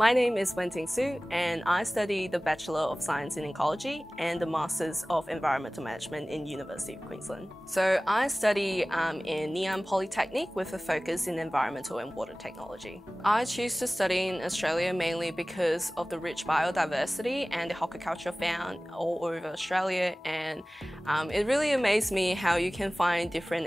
My name is Wenting Su and I study the Bachelor of Science in Ecology and the Masters of Environmental Management in University of Queensland. So I study um, in Ann Polytechnic with a focus in environmental and water technology. I choose to study in Australia mainly because of the rich biodiversity and the horticulture found all over Australia and um, it really amazed me how you can find different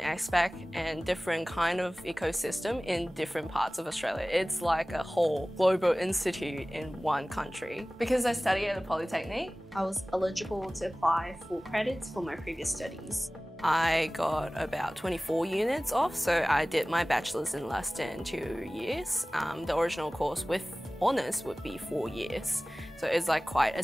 aspect and different kind of ecosystem in different parts of Australia. It's like a whole global institute in one country. Because I study at a polytechnic, I was eligible to apply for credits for my previous studies. I got about 24 units off, so I did my bachelor's in less than two years. Um, the original course with honours would be four years, so it's like quite a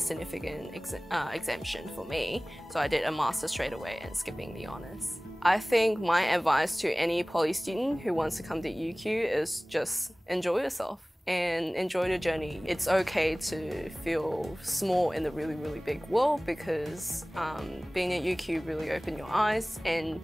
significant ex uh, exemption for me. So I did a master straight away and skipping the honours. I think my advice to any poly student who wants to come to UQ is just enjoy yourself and enjoy the journey. It's okay to feel small in the really, really big world because um, being at UQ really opened your eyes and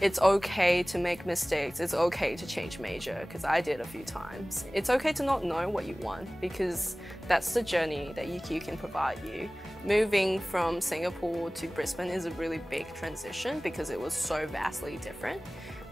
it's okay to make mistakes. It's okay to change major because I did a few times. It's okay to not know what you want because that's the journey that UQ can provide you. Moving from Singapore to Brisbane is a really big transition because it was so vastly different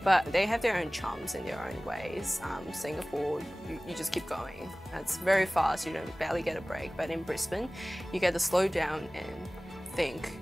but they have their own charms in their own ways. Um, Singapore, you, you, just keep going. It's very fast, you don't barely get a break, but in Brisbane, you get to slow down and think,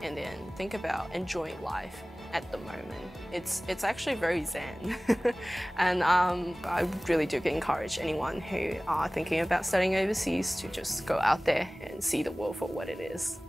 and then think about enjoying life at the moment. It's, it's actually very zen. and um, I really do encourage anyone who are thinking about studying overseas to just go out there and see the world for what it is.